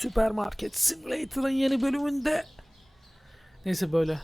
Süpermarket Simulator'ın yeni bölümünde. Neyse böyle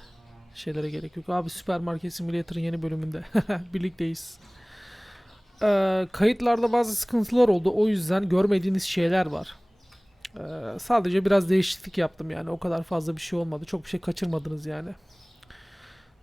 şeylere gerek yok. Abi Süpermarket Simulator'ın yeni bölümünde. Birlikteyiz. Ee, kayıtlarda bazı sıkıntılar oldu. O yüzden görmediğiniz şeyler var. Ee, sadece biraz değişiklik yaptım yani. O kadar fazla bir şey olmadı. Çok bir şey kaçırmadınız yani.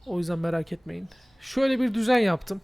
O yüzden merak etmeyin. Şöyle bir düzen yaptım.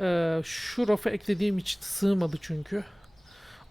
Ee, şu rafı eklediğim için sığmadı çünkü.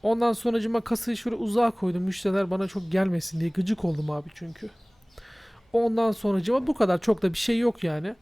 Ondan sonracıma kasayı şöyle uzağa koydum. Müşteriler bana çok gelmesin diye gıcık oldum abi çünkü. Ondan sonracıma bu kadar. Çok da bir şey yok yani.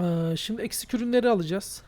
Ee, şimdi eksik ürünleri alacağız.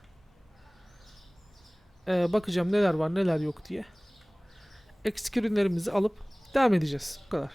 Ee, bakacağım neler var neler yok diye. Eksik ürünlerimizi alıp devam edeceğiz. Bu kadar.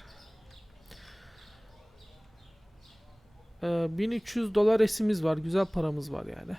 Ee, 1300 dolar esimiz var. Güzel paramız var yani.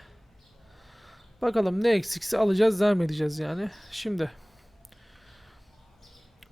Bakalım ne eksikse alacağız devam edeceğiz yani. Şimdi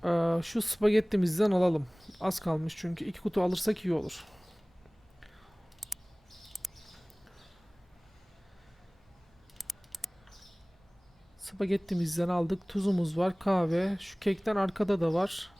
ee, şu spagettimizden alalım. Az kalmış çünkü iki kutu alırsak iyi olur. Spagettimizden aldık. Tuzumuz var. Kahve. Şu kekten arkada da var.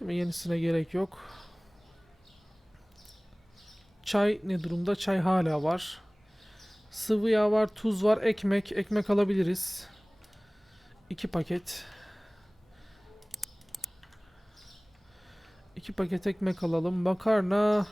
Değil mi? Yenisine gerek yok. Çay ne durumda? Çay hala var. Sıvı yağ var. Tuz var. Ekmek. Ekmek alabiliriz. İki paket. İki paket ekmek alalım. Makarna.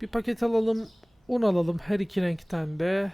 Bir paket alalım. Un alalım. Her iki renkten de.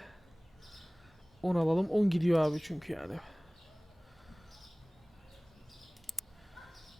Un alalım. Un gidiyor abi çünkü yani.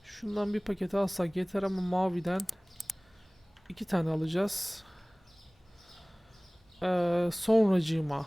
Şundan bir paket alsak yeter ama maviden iki tane alacağız. Ee, sonracığıma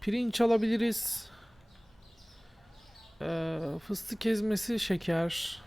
pirinç alabiliriz. Ee, fıstık ezmesi, şeker.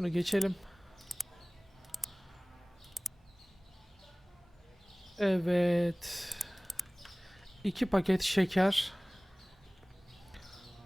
Şunu geçelim. Evet. İki paket şeker.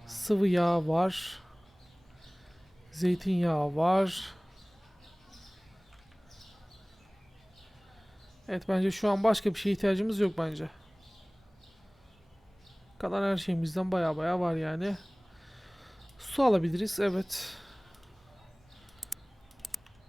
Sıvı yağ var. Zeytinyağı var. Evet bence şu an başka bir şeye ihtiyacımız yok bence. Kalan her şeyimizden baya baya var yani. Su alabiliriz evet.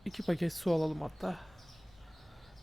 İki paket su alalım hatta.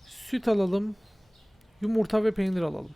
Süt alalım. Yumurta ve peynir alalım.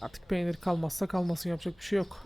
Artık peynir kalmazsa kalmasın yapacak bir şey yok.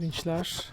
Pirinçler.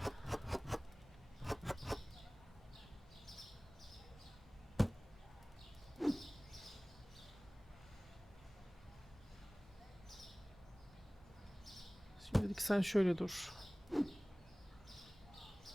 Şimdilik sen şöyle dur.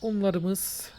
Unlarımız.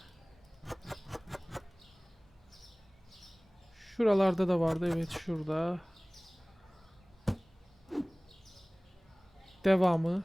Şuralarda da vardı. Evet şurada. Devamı.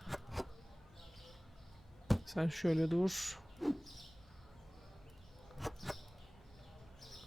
Sen şöyle dur.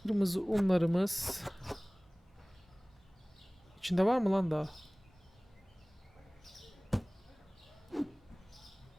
Kırmızı unlarımız. İçinde var mı lan daha?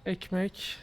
Ekmek.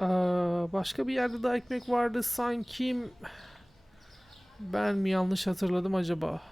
Aa, başka bir yerde daha ekmek vardı sanki. Ben mi yanlış hatırladım acaba?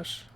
teşekkürler.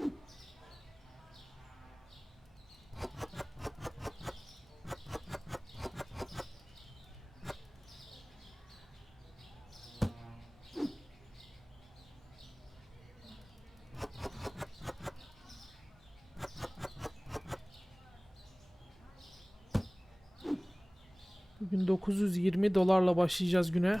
Bugün 920 dolarla başlayacağız güne.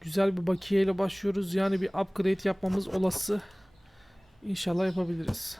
Güzel bir bakiyeyle başlıyoruz. Yani bir upgrade yapmamız olası. İnşallah yapabiliriz.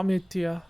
Tam yetti ya.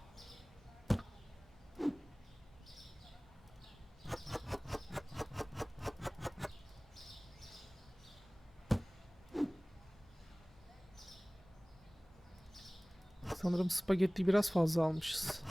Sanırım spagetti biraz fazla almışız.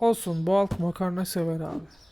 Olsun bu halk makarna sever abi.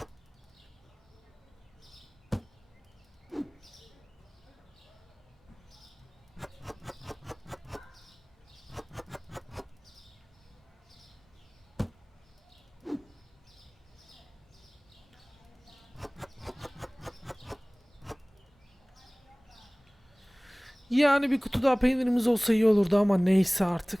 Yani bir kutu daha peynirimiz olsa iyi olurdu ama neyse artık.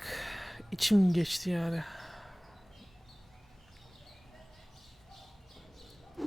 İçim geçti yani.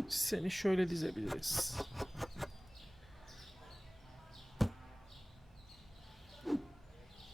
Seni şöyle dizebiliriz.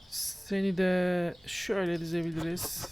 Seni de şöyle dizebiliriz.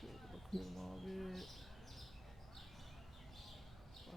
Şöyle bakıyorum abi.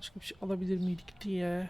Başka bir şey alabilir miydik diye.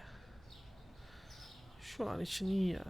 Şu an için iyi ya.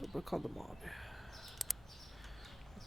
Dur bakalım abi.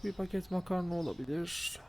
Bir paket makarna olabilir.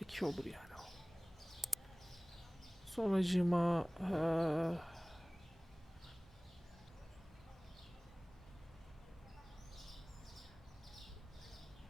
İki olur yani. Sonracığıma eee,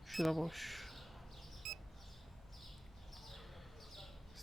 şura boş.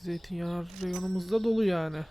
Zeytinyağı reyonumuzda dolu yani.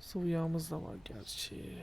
Sıvı yağımız da var gerçi.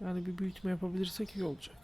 Yani bir büyütme yapabilirsek iyi olacak.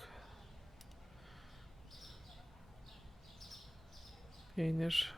Peynir.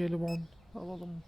Jelibon alalım.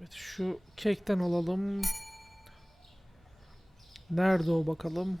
Evet şu kekten alalım. Nerede o bakalım?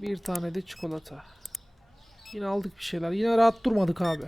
Bir tane de çikolata. Yine aldık bir şeyler. Yine rahat durmadık abi.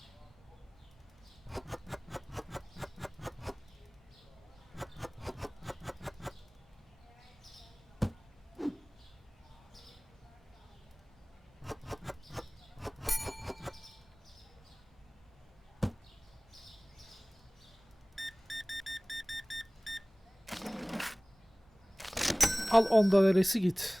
Al onda veresi git.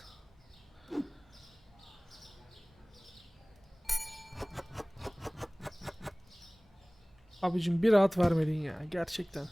Abicim bir rahat vermedin ya gerçekten.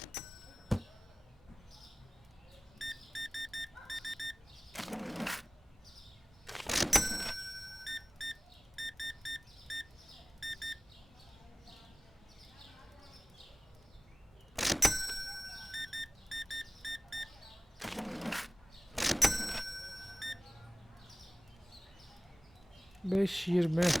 5 20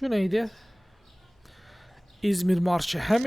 Şu neydi? İzmir Marşı. Hem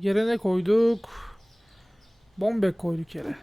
Yere ne koyduk? Bombek koyduk yere.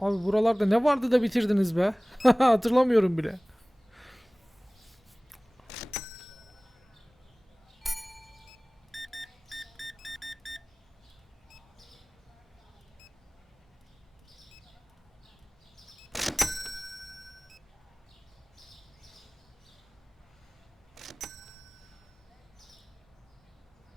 Abi buralarda ne vardı da bitirdiniz be? Hatırlamıyorum bile.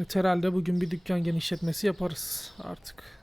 Evet herhalde bugün bir dükkan genişletmesi yaparız artık.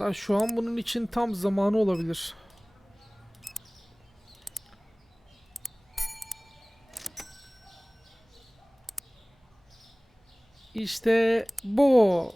Hatta şu an bunun için tam zamanı olabilir. İşte bu.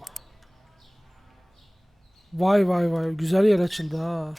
Vay vay vay güzel yer açıldı ha.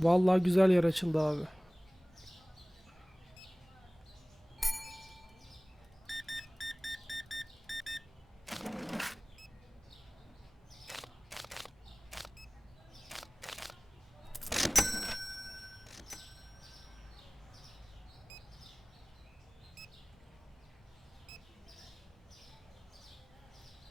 Vallahi güzel yer açıldı abi.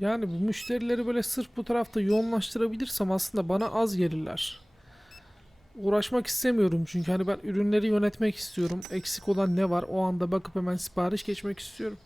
Yani bu müşterileri böyle sırf bu tarafta yoğunlaştırabilirsem aslında bana az gelirler. Uğraşmak istemiyorum çünkü hani ben ürünleri yönetmek istiyorum. Eksik olan ne var o anda bakıp hemen sipariş geçmek istiyorum.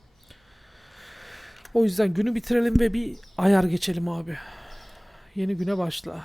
O yüzden günü bitirelim ve bir ayar geçelim abi. Yeni güne başla.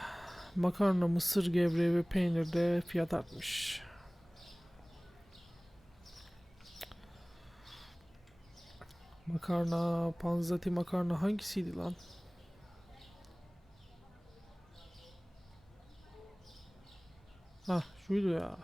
Makarna, mısır gevreği ve peynirde fiyat artmış. Makarna, panzati makarna hangisiydi lan? Ha, şuydu ya.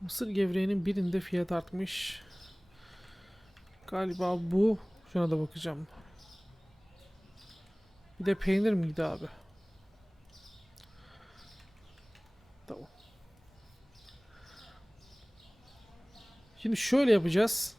Mısır gevreğinin birinde fiyat artmış. Galiba bu. Şuna da bakacağım. Bir de peynir miydi abi? Şimdi şöyle yapacağız.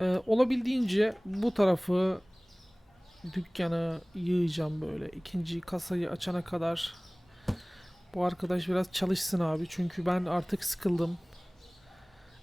Ee, olabildiğince bu tarafı dükkanı yığacağım böyle. İkinci kasayı açana kadar. Bu arkadaş biraz çalışsın abi. Çünkü ben artık sıkıldım.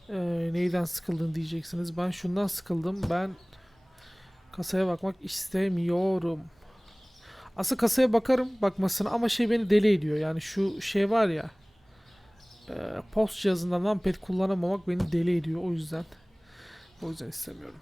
Ee, neyden sıkıldın diyeceksiniz. Ben şundan sıkıldım. Ben kasaya bakmak istemiyorum. Aslında kasaya bakarım bakmasına ama şey beni deli ediyor. Yani şu şey var ya. E, post cihazından numpad kullanamamak beni deli ediyor. O yüzden. O yüzden istemiyorum.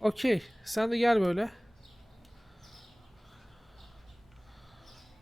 Okey. Sen de gel böyle.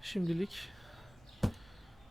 Şimdilik.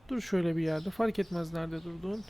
Dur şöyle bir yerde. Fark etmez nerede durduğun.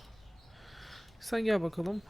Sen gel bakalım.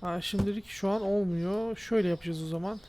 Ha, şimdilik şu an olmuyor. Şöyle yapacağız o zaman.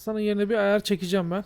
Kasanın yerine bir ayar çekeceğim ben.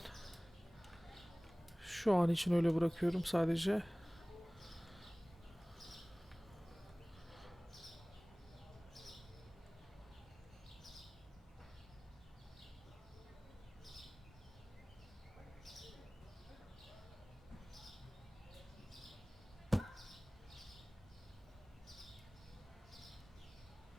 Şu an için öyle bırakıyorum sadece.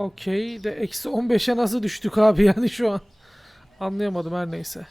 Okey de eksi 15'e nasıl düştük abi yani şu an. Anlayamadım her neyse.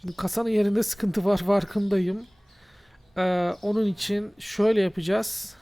Şimdi kasanın yerinde sıkıntı var farkındayım. Ee, onun için şöyle yapacağız.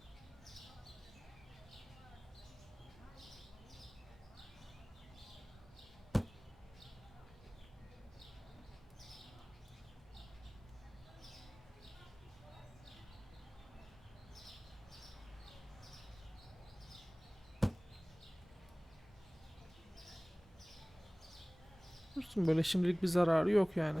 Böyle şimdilik bir zararı yok yani.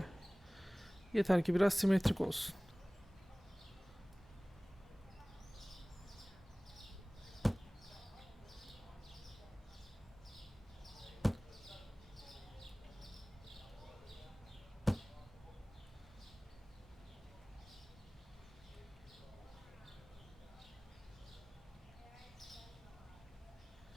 Yeter ki biraz simetrik olsun.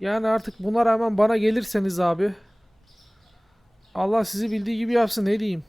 Yani artık buna rağmen bana gelirseniz abi Allah sizi bildiği gibi yapsın ne diyeyim.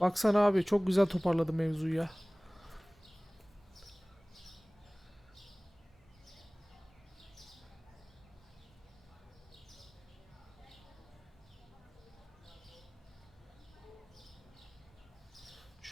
Baksana abi çok güzel toparladı mevzuyu ya.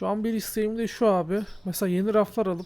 Şu an bir isteğim de şu abi. Mesela yeni raflar alıp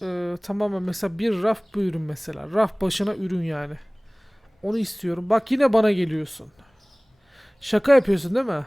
eee, tamamen mesela bir raf bu ürün mesela. Raf başına ürün yani. Onu istiyorum. Bak yine bana geliyorsun. Şaka yapıyorsun değil mi?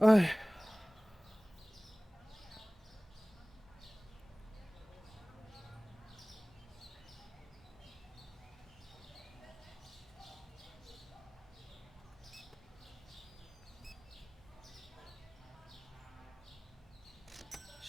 Ay.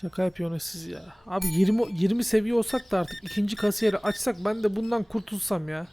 Şaka yapıyorsunuz siz ya. Abi 20 20 seviye olsak da artık ikinci kasiyeri açsak ben de bundan kurtulsam ya.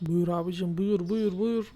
Buyur abicim buyur buyur buyur.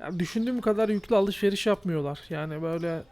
Ya düşündüğüm kadar yüklü alışveriş yapmıyorlar. Yani böyle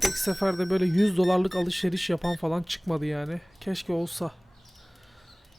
tek seferde böyle 100 dolarlık alışveriş yapan falan çıkmadı yani. Keşke olsa.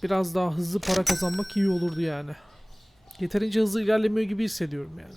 Biraz daha hızlı para kazanmak iyi olurdu yani. Yeterince hızlı ilerlemiyor gibi hissediyorum yani.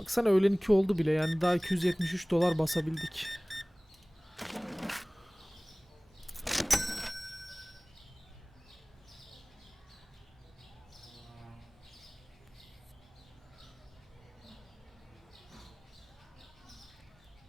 Baksana öğlen 2 oldu bile yani daha 273 dolar basabildik.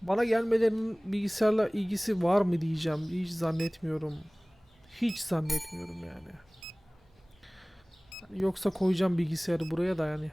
Bana gelmelerinin bilgisayarla ilgisi var mı diyeceğim. Hiç zannetmiyorum. Hiç zannetmiyorum yani. Hani Yoksa koyacağım bilgisayarı buraya da yani.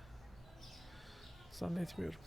Zannetmiyorum.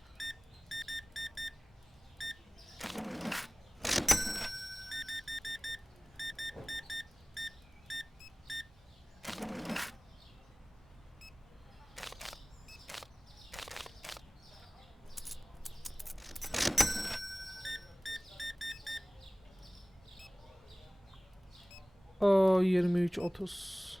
23 30.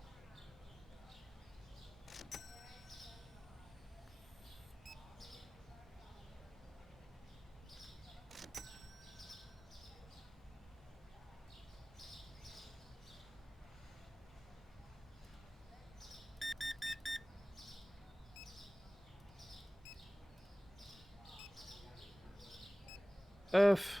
Öf.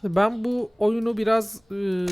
Şimdi ben bu oyunu biraz e,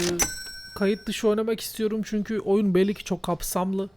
kayıt dışı oynamak istiyorum çünkü oyun belli ki çok kapsamlı.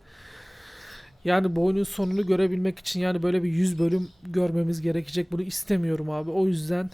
Yani bu oyunun sonunu görebilmek için yani böyle bir 100 bölüm görmemiz gerekecek. Bunu istemiyorum abi. O yüzden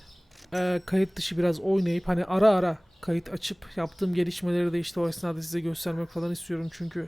e, kayıt dışı biraz oynayıp hani ara ara kayıt açıp yaptığım gelişmeleri de işte o esnada size göstermek falan istiyorum. Çünkü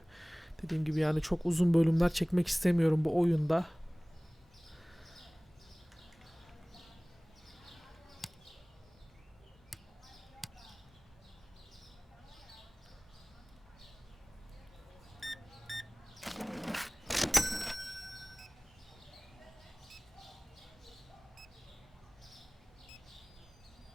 dediğim gibi yani çok uzun bölümler çekmek istemiyorum bu oyunda.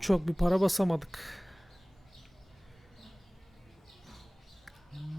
Çok bir para basamadık.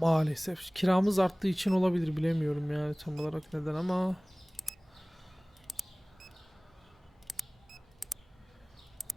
Maalesef. Kiramız arttığı için olabilir bilemiyorum yani tam olarak neden ama.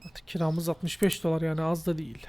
Artık kiramız 65 dolar yani az da değil.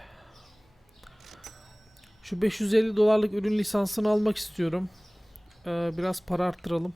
Şu 550 dolarlık ürün lisansını almak istiyorum. Ee, biraz para arttıralım.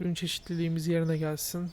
Ürün çeşitliliğimiz yerine gelsin.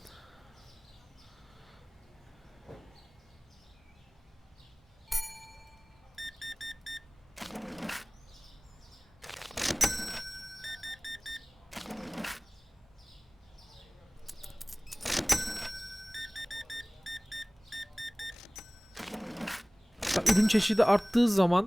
Çeşidi arttığı zaman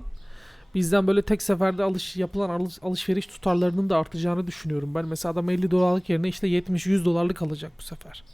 bizden böyle tek seferde alış yapılan alış- alışveriş tutarlarının da artacağını düşünüyorum. Ben mesela adam 50 dolarlık yerine işte 70-100 dolarlık alacak bu sefer.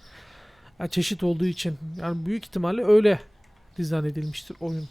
Ya çeşit olduğu için. Yani büyük ihtimalle öyle dizayn edilmiştir oyun.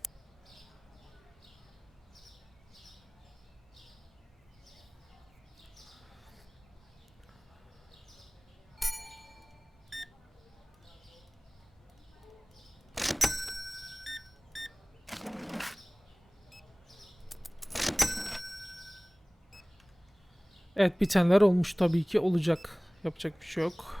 Evet bitenler olmuş tabii ki olacak. Yapacak bir şey yok.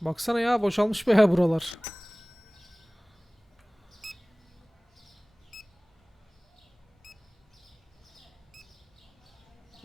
Baksana ya boşalmış be ya buralar.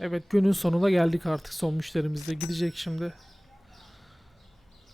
Evet günün sonuna geldik artık son müşterimiz de gidecek şimdi.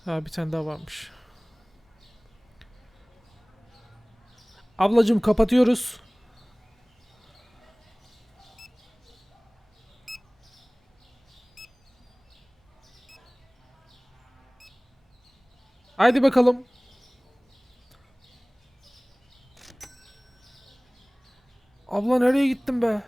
Ha bir tane daha varmış. Ablacım kapatıyoruz. Haydi bakalım. Abla nereye gittin be?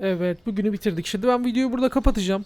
Evet bugünü bitirdik. Şimdi ben videoyu burada kapatacağım.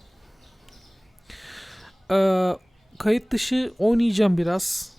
Ee, kayıt dışı oynayacağım biraz.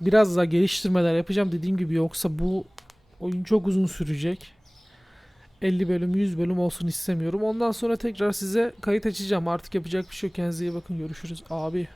Biraz daha geliştirmeler yapacağım dediğim gibi yoksa bu oyun çok uzun sürecek. 50 bölüm 100 bölüm olsun istemiyorum. Ondan sonra tekrar size kayıt açacağım. Artık yapacak bir şey yok. Kendinize iyi bakın. Görüşürüz abi.